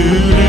to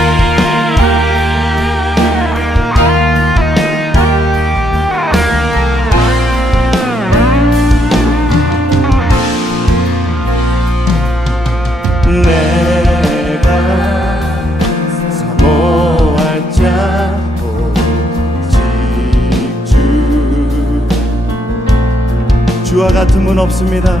같은 분 없습니다.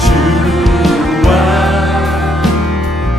주와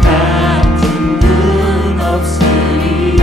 같은 분 없으리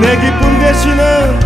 내 기쁨 대신은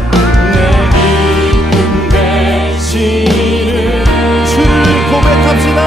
내 기쁨 대신은 주를 고백합시다.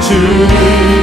주를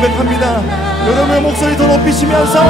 고백합니다. 여러분의 목소리 더 높이시면서